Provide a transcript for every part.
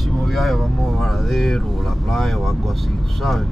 próximo viaje vamos a Varadero o la playa o algo así, ¿sabes?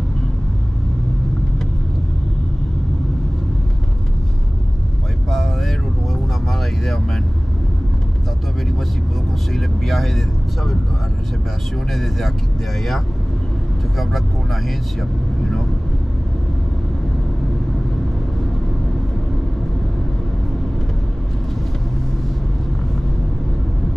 Para ir para Varadero no es una mala idea, man. Trato de averiguar si puedo conseguir el viaje, de, ¿sabes? Las reservaciones desde aquí, de allá. Tengo que hablar con una agencia.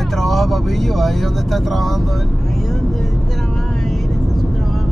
El trabajo Papillo, ahí donde está trabajando él. Ahí donde trabaja él, ese es su trabajo.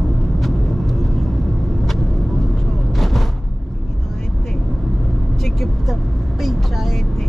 Mucho chiquito este. Chiquita pincha este.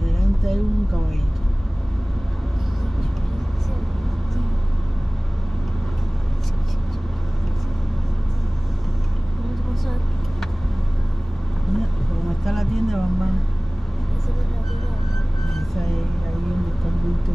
Delante hay un caballito. Mira, como está la tienda de Bambán. Esa es ahí donde está el bulto.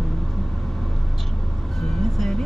¿Sí? ¿En serio?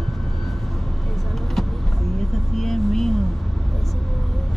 Sí, ese sí es mío.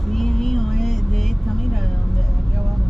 Sí, mío, es de esta, mira, de donde, aquí abajo.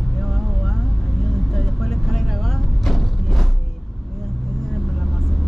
Aquí abajo va, ahí donde está, después la escalera va. Y este, mira, ese es el almacén.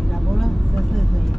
Y la cola se hace desde ahí.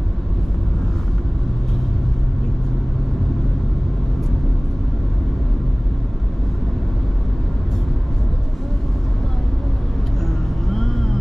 Ah,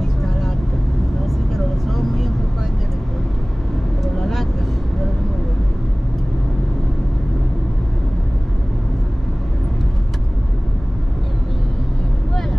ahí está la arca. No sé, pero los ojos míos son parte del puerto. Pero la larga, yo la tengo buena.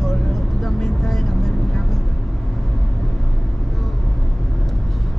O no, tú también estás de cambiar mi cabeza.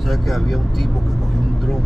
¿Sabes que había un tipo que cogió un dron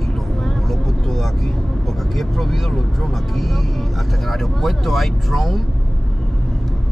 y lo voló por todo aquí? Los drones. Aquí, hasta en el aeropuerto hay drone,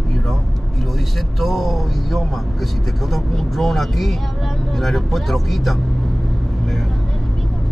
you know, y lo dicen todo idioma. Que si te quedas con un drone aquí, en el aeropuerto te lo quitan.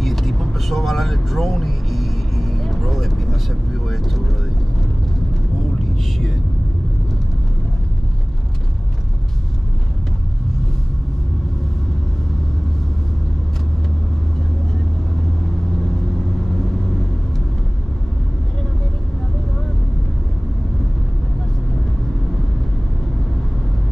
Y el tipo empezó a balar el drone y, y, y brother, bien hacer frío